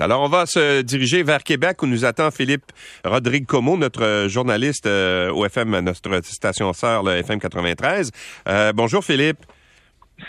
Alors, on va se diriger vers Québec où nous attend Philippe Rodrigue Como, notre journaliste euh, au FM, notre station sœur, le FM 93. Euh, bonjour Philippe.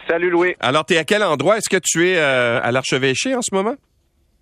Salut Louis. Alors, tu es à quel endroit? Est-ce que tu es euh, à l'archevêché en ce moment?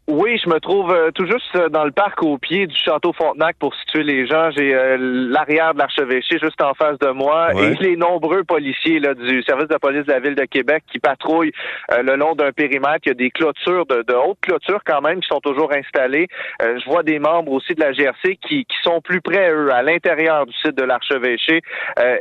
Oui, je me trouve euh, tout juste euh, dans le parc au pied du château Frontenac pour situer les gens. J'ai euh, l'arrière de l'archevêché juste en face de moi et les nombreux policiers là, du service de police de la ville de Québec qui patrouillent le long d'un périmètre. Il y a des clôtures, de, de hautes clôtures quand même, qui sont toujours installées. je vois des membres aussi de la GRC qui, qui sont plus près, eux, à l'intérieur du site de l'archevêché.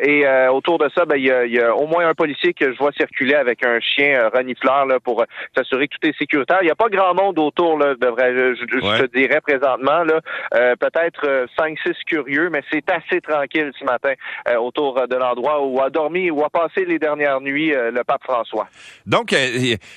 et autour de ça, ben, il, y a, il y, a, au moins un policier que je vois circuler avec un chien renifleur là, pour s'assurer que tout est sécuritaire. Il n'y a pas grand monde autour devrais, je, te dirais présentement, là, euh, peut-être 5-6 euh, curieux, mais c'est assez tranquille ce matin euh, autour de l'endroit où a dormi, où a passé les dernières nuits le pape François. Donc,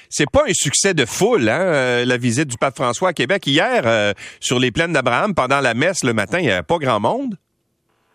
c'est pas un succès de foule, hein, la visite du pape François à Québec. Hier, sur les plaines d'Abraham, pendant la messe le matin, il n'y avait pas grand monde.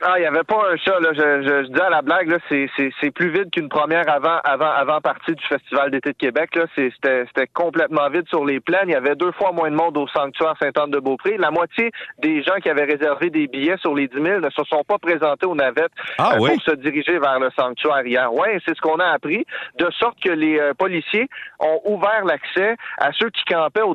Ah, il n'y avait pas un chat, là. Je, je, dis à la blague, là, c'est, c'est, c'est plus vide qu'une première avant, avant, avant partie du Festival d'été de Québec, là. c'était, c'était complètement vide sur les plaines. Il y avait deux fois moins de monde au sanctuaire Sainte-Anne-de-Beaupré. La moitié des gens qui avaient réservé des billets sur les 10 000 ne se sont pas présentés aux navettes ah, euh, pour se diriger vers le sanctuaire hier. Ouais, c'est ce qu'on a appris. De sorte que les euh, policiers ont ouvert l'accès à ceux qui campaient au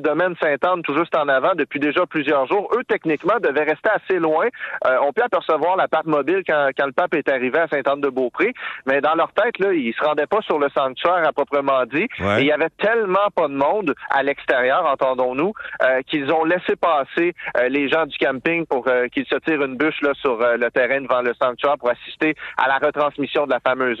domaine Sainte-Anne tout juste en avant depuis déjà plusieurs jours. Eux, techniquement, devaient rester assez loin. Euh, on peut apercevoir la mobile quand, le pape est arrivé à Sainte-Anne-de-Beaupré. Mais dans leur tête, là, ils se rendaient pas sur le sanctuaire à proprement dit. Et il y avait tellement pas de monde à l'extérieur, entendons-nous, euh, qu'ils ont laissé passer euh, les gens du camping pour euh, qu'ils se tirent une bûche là, sur le terrain devant le sanctuaire pour assister à la retransmission de la fameuse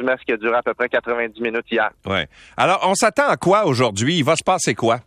messe qui a duré à peu près 90 minutes hier. Ouais. Alors, on s'attend à quoi aujourd'hui? Il va se passer quoi?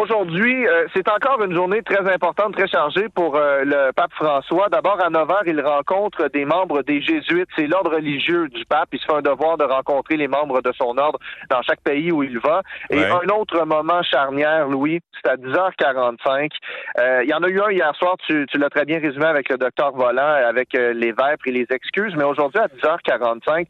Aujourd'hui, euh, c'est encore une journée très importante, très chargée pour euh, le pape François. D'abord, à 9 h, il rencontre des membres des Jésuites. C'est l'ordre religieux du pape. Il se fait un devoir de rencontrer les membres de son ordre dans chaque pays où il va. Et un autre moment charnière, Louis, c'est à 10h45. Euh, il y en a eu un hier soir, tu, tu l'as très bien résumé avec le docteur Volant, avec les vêpres et les excuses. Mais aujourd'hui, à 10h45,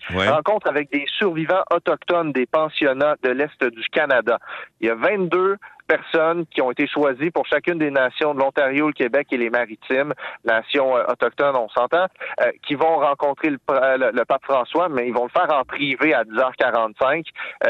rencontre avec des survivants autochtones des pensionnats de l'Est du Canada. Il y a 22 personnes qui ont été choisies pour chacune des nations de l'Ontario, le Québec et les Maritimes, nations euh, autochtones, on s'entend, euh, qui vont rencontrer euh, le, pape François, mais ils vont le faire en privé à 10h45.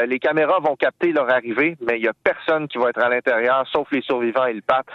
les caméras vont capter leur arrivée, mais il y a personne qui va être à l'intérieur, sauf les survivants et le pape,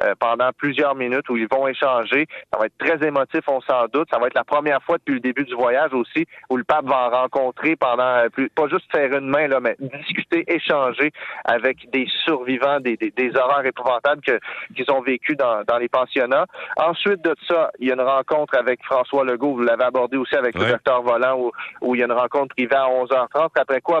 pendant plusieurs minutes où ils vont échanger. Ça va être très émotif, on s'en doute. Ça va être la première fois depuis le début du voyage aussi où le pape va en rencontrer pendant, pas juste faire une main, là, mais discuter, échanger avec des survivants, des des, horreurs épouvantables qu'ils ont vécues dans, les pensionnats. Ensuite de ça, il y a une rencontre avec François Legault, vous l'avez abordé aussi avec le docteur Volant, où, il y a une rencontre privée à 11h30. Après quoi,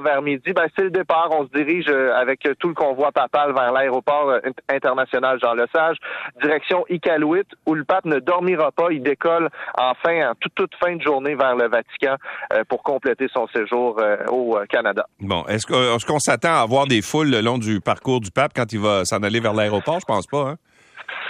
vers midi, ben, c'est le départ. On se dirige euh, avec tout le convoi papal vers l'aéroport euh, international Jean-Lesage, direction Iqaluit, où le pape ne dormira pas. Il décolle enfin, en toute, toute fin de journée vers le Vatican euh, pour compléter son séjour au Canada. Bon, est-ce qu'on s'attend à avoir des foules le long du parcours du pape quand il va s'en aller vers l'aéroport? Je pense pas, hein?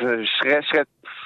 Je serais,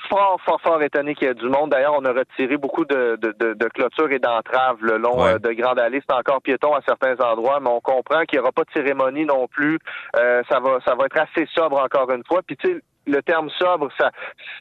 fort, fort, fort étonné qu'il y ait du monde. D'ailleurs, on a retiré beaucoup de, de, clôtures et d'entraves le long euh, de Grande Allée. C'est encore piéton à certains endroits, mais on comprend qu'il n'y aura pas de cérémonie non plus. Euh, ça va ça va être assez sobre encore une fois. Puis tu sais, le terme sobre, ça,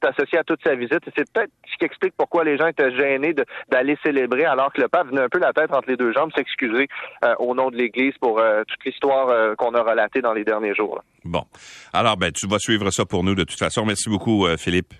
c'est associé à toute sa visite. C'est peut-être ce qui explique pourquoi les gens étaient gênés d'aller célébrer alors que le pape venait un peu la tête entre les deux jambes s'excuser euh, au nom de l'Église pour euh, toute l'histoire euh, qu'on a relatée dans les derniers jours. Bon. Alors, ben, tu vas suivre ça pour nous de toute façon. Merci beaucoup, Philippe.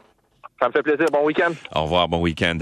Ça me fait plaisir. Bon week-end. Au revoir. Bon week-end.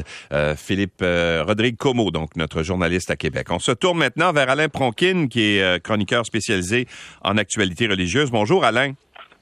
Philippe Rodrigue Como, donc notre journaliste à Québec. On se tourne maintenant vers Alain Pronkin, qui est chroniqueur spécialisé en actualité religieuse. Bonjour, Alain.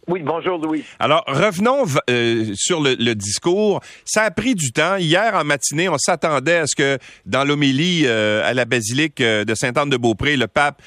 Oui, bonjour Louis. Alors, revenons euh, sur le, discours. Ça a pris du temps. Hier en matinée, on s'attendait à ce que dans l'homélie euh, à la basilique euh, de Sainte-Anne-de-Beaupré, le pape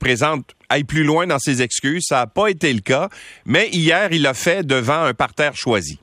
présente aille plus loin dans ses excuses. Ça n'a pas été le cas. Mais hier, il a fait devant un parterre choisi.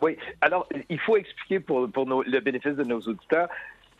Oui. Alors, il faut expliquer pour, le bénéfice de nos auditeurs.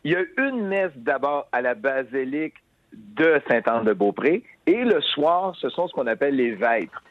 Il y a une messe d'abord à la basilique de Sainte-Anne-de-Beaupré et le soir, ce sont ce qu'on appelle les vêtres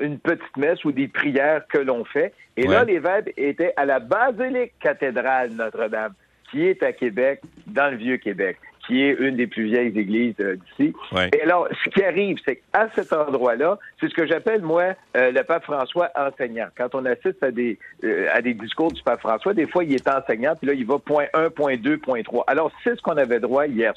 une petite messe ou des prières que l'on fait. Et là, les vêpres étaient à la basilique cathédrale Notre-Dame, qui est à Québec, dans le Vieux-Québec, qui est une des plus vieilles églises euh, d'ici. Et alors, ce qui arrive, c'est qu'à cet endroit-là, c'est ce que j'appelle, moi, euh, le pape François enseignant. Quand on assiste à des, euh, à des discours du pape François, des fois, il est enseignant, puis là, il va point 1, point 2, point 3. Alors, c'est ce qu'on avait droit hier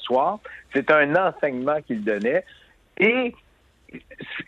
soir. C'est un enseignement qu'il donnait. Et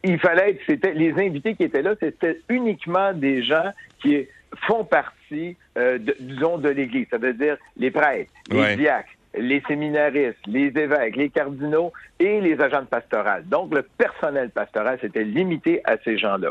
il fallait, c'était les invités qui étaient là, c'était uniquement des gens qui font partie, de, disons, de l'Église. Ça veut dire les prêtres, les diacres, les séminaristes, les évêques, les cardinaux et les agents de pastoral. Donc, le personnel pastoral s'était limité à ces gens-là.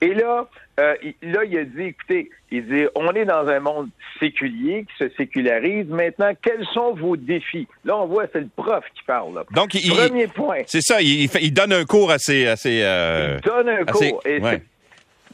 Et là, euh, là, il a dit, écoutez, il dit, on est dans un monde séculier qui se sécularise. Maintenant, quels sont vos défis? Là, on voit, c'est le prof qui parle. Là. Donc, il, premier point. C'est ça, il, donne un cours assez... assez euh, il donne un cours. Et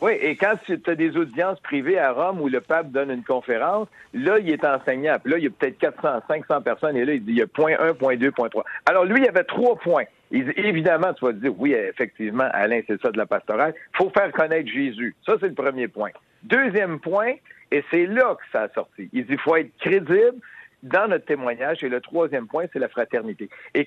oui, et quand tu as des audiences privées à Rome où le pape donne une conférence, là, il est enseignant. Là, il y a peut-être 400, 500 personnes, et là, il dit il y a point 1, point 2, point 3. Alors, lui, il y avait trois points. évidemment, tu vas te dire, oui, effectivement, Alain, c'est ça de la pastorale. Il faut faire connaître Jésus. Ça, c'est le premier point. Deuxième point, et c'est là que ça a sorti. Il dit, il faut être crédible, dans notre témoignage. Et le troisième point, c'est la fraternité. Et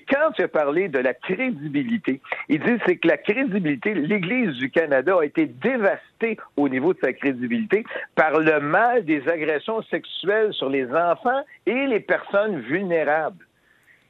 quand tu as parlé de la crédibilité, il dit c'est que la crédibilité, l'Église du Canada a été dévastée au niveau de sa crédibilité par le mal des agressions sexuelles sur les enfants et les personnes vulnérables.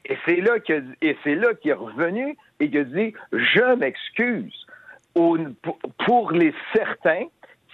Et c'est là que, et c'est là qu'il est revenu et qu'il a dit je m'excuse pour, les certains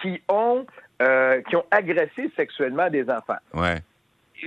qui ont euh, qui ont agressé sexuellement des enfants. Ouais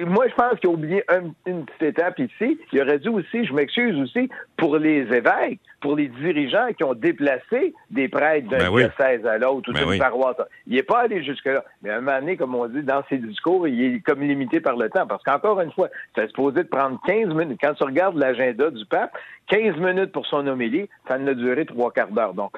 moi, je pense qu'il a oublié une petite étape ici. Il aurait dit aussi, je m'excuse aussi, pour les évêques, pour les dirigeants qui ont déplacé des prêtres d'un ben diocèse à l'autre ou ben d'une paroisse. Il n'est pas allé jusque-là. Mais à un moment donné, comme on dit, dans ses discours, il est comme limité par le temps. Parce qu'encore une fois, c'est supposé de prendre 15 minutes. Quand tu regardes l'agenda du pape, 15 minutes pour son homélie, ça ne a duré trois quarts d'heure. Donc,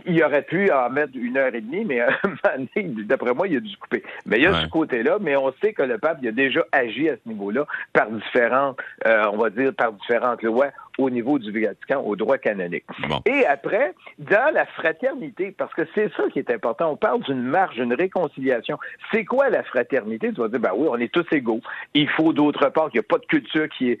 il aurait pu en mettre une heure et demie, mais d'après moi, il a dû couper. Mais il y a ce côté-là, mais on sait que le pape il a déjà agi à ce niveau-là par différentes, euh, on va dire, par différentes lois au niveau du Vatican, au droit canonique. Et après, dans la fraternité, parce que c'est ça qui est important, on parle d'une marge, d'une réconciliation. C'est quoi la fraternité? Tu vas dire, ben oui, on est tous égaux. Il faut d'autre part qu'il n'y a pas de culture qui est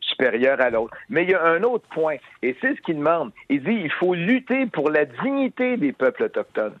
supérieure à l'autre. Mais il y a un autre point, et c'est ce qu'il demande. Il dit, il faut lutter pour la dignité des peuples autochtones.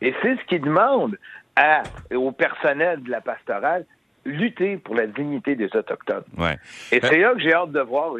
Et c'est ce qu'il demande à, au personnel de la pastorale, lutter pour la dignité des Autochtones. Ouais. Et c'est là que j'ai hâte de voir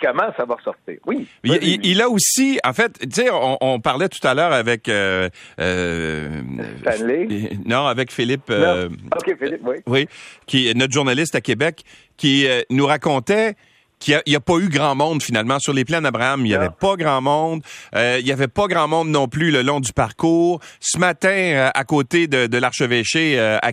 comment ça va sortir. Oui. Il, a aussi, en fait, tu sais, on, parlait tout à l'heure avec... Euh, euh, Stanley? Non, avec Philippe... Euh, OK, Philippe, oui. Oui, qui est notre journaliste à Québec, qui nous racontait qu'il n'y a, pas eu grand monde finalement sur les plans d'Abraham. Il n'y avait pas grand monde. Euh, il n'y avait pas grand monde non plus le long du parcours. Ce matin, euh, à côté de, de l'archevêché euh, à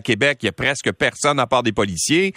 Québec, il y a presque personne à part des policiers.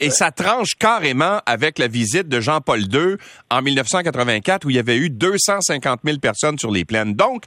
et ça tranche carrément avec la visite de Jean-Paul II en 1984 où il y avait eu 250 000 personnes sur les plaines. Donc,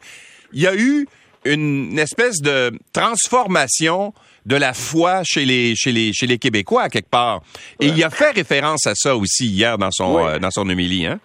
il y a eu une espèce de transformation de la foi chez les, chez les, chez les Québécois, à quelque part. Et il a fait référence à ça aussi hier dans son, euh, dans son homélie, hein?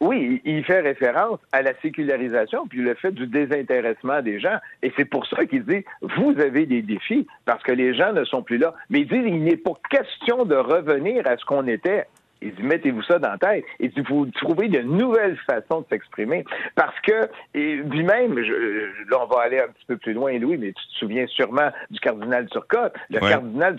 Oui, il fait référence à la sécularisation puis le fait du désintéressement des gens. Et c'est pour ça qu'il dit, vous avez des défis parce que les gens ne sont plus là. Mais il dit, il n'est pas question de revenir à ce qu'on était. Il dit, mettez-vous ça dans la tête. Et il faut trouver de nouvelles façons de s'exprimer. Parce que, lui-même, là, on va aller un petit peu plus loin, Louis, mais tu te souviens sûrement du cardinal Turcotte. Le cardinal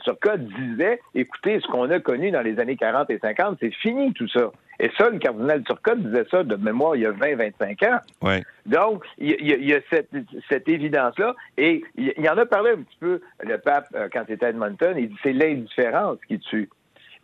Turcotte disait, écoutez, ce qu'on a connu dans les années 40 et 50, c'est fini tout ça. Et ça, le cardinal Turcotte disait ça de mémoire il y a 20-25 ans. Ouais. Donc, il y, a, cette, cette évidence-là. Et il, y en a parlé un petit peu, le pape, euh, quand il était à Edmonton, il dit c'est l'indifférence qui tue.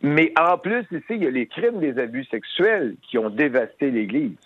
Mais en plus, ici, il y a les crimes des abus sexuels qui ont dévasté l'Église.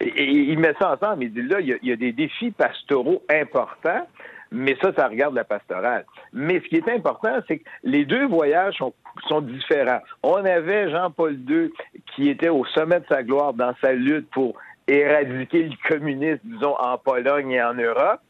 Et, il met ça ensemble. Il dit là, il y, a, des défis pastoraux importants, mais ça, ça regarde la pastorale. Mais ce qui est important, c'est que les deux voyages sont, sont différents. On avait Jean-Paul II qui était au sommet de sa gloire dans sa lutte pour éradiquer le communisme, disons, en Pologne et en Europe.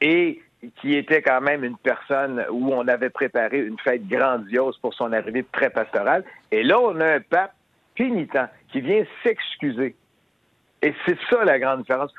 Et qui était quand même une personne où on avait préparé une fête grandiose pour son arrivée pré-pastorale. Et là, on a un pape pénitent qui vient s'excuser. Et c'est ça la grande différence.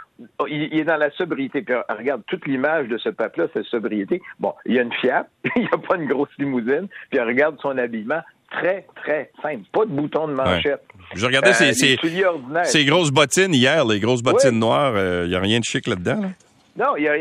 Il, est dans la sobriété. Puis regarde, toute l'image de ce pape-là, c'est sobriété. Bon, il y a une Fiat, il n'y a pas une grosse limousine, puis regarde son habillement, très, très simple. Pas de bouton de manchette. Je regardais Euh, ces, grosses bottines hier, les grosses bottines Oui. noires. Il n'y a rien de chic là-dedans. là? Non, il, a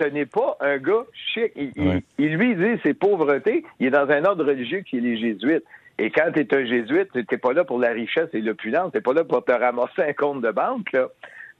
ce n'est pas un gars chic. Il, il- Ouais. il lui dit c'est pauvreté. Il est dans un ordre religieux qui est les jésuites. Et quand tu es un jésuite, tu n'es pas là pour la richesse et l'opulence. Tu n'es pas là pour te ramasser un compte de banque. Là.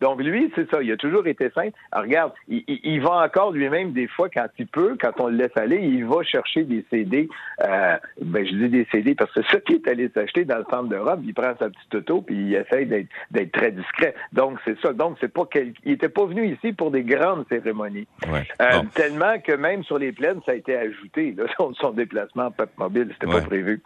Donc lui, c'est ça. Il a toujours été simple. Alors, regarde, il, il- il va encore lui-même des fois quand il peut, quand on le laisse aller, il va chercher des CD. Euh, ben je dis des CD parce que c'est ça qu'il est allé s'acheter dans le centre de Rome. Il prend sa petite auto puis il essaye d'être, très discret. Donc c'est ça. Donc c'est pas quel... il était pas venu ici pour des grandes cérémonies. Ouais. Euh. Tellement que même sur les plaines, ça a été ajouté. Là, son, son déplacement en peuple mobile, c'était Ouais. pas prévu.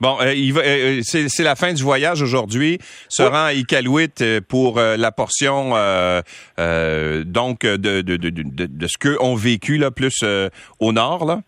Bon, euh, il va- euh, c'est la fin du voyage aujourd'hui. Se rend à Iqaluit pour la portion euh, euh, donc de, de, de, de, de- ce qu'eux ont vécu là, plus euh, au nord. Là?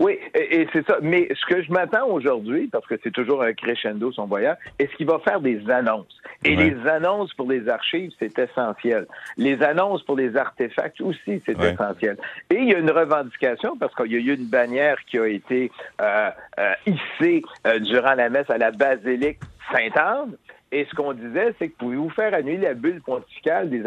Oui, et, et c'est ça. Mais ce que je m'attends aujourd'hui, parce que c'est toujours un crescendo son voyage, est-ce qu'il va faire des annonces? Et Ouais. les annonces pour les archives, c'est essentiel. Les annonces pour les artefacts aussi, c'est Ouais. essentiel. Et il y a une revendication, parce qu'il y a eu une bannière qui a été euh, euh, hissée euh, durant la messe à la basilique Sainte-Anne. Et ce qu'on disait, c'est que pouvez-vous faire annuler la bulle pontificale des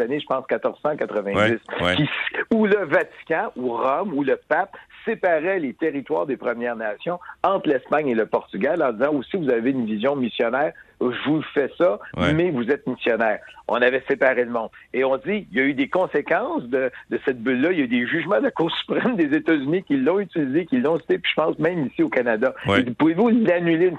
années, je pense, 1490, Ouais, ouais. qui- où le Vatican, ou Rome, ou le pape séparait les territoires des Premières Nations entre l'Espagne et le Portugal en disant aussi, vous avez une vision missionnaire, je vous fais ça, Ouais. mais vous êtes missionnaire. On avait séparé le monde. Et on dit, il y a eu des conséquences de, de cette bulle-là. Il y a eu des jugements de la Cour suprême des États-Unis qui l'ont utilisé, qui l'ont cité, puis je pense même ici au Canada. Ouais. Pouvez-vous l'annuler une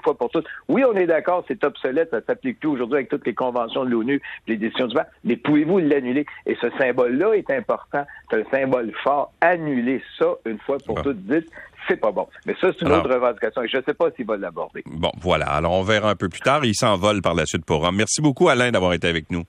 fois pour toutes? Oui, on est d'accord, c'est obsolète, ça s'applique plus aujourd'hui avec toutes les conventions de l'ONU, les décisions du PAC, mais pouvez-vous l'annuler? Et ce symbole-là est important. C'est un symbole fort. Annuler ça une fois pour toutes, dites, c'est pas bon. Mais ça, c'est une Alors- autre revendication et je ne sais pas s'il va l'aborder. Bon, voilà. Alors, on verra un peu plus tard. Il s'envole par la suite pour Rome. Merci beaucoup, Alain, d'avoir été avec nous.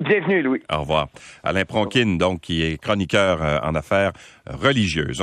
Bienvenue, Louis. Au revoir. Alain Pronkin, donc, qui est chroniqueur euh, en affaires religieuses.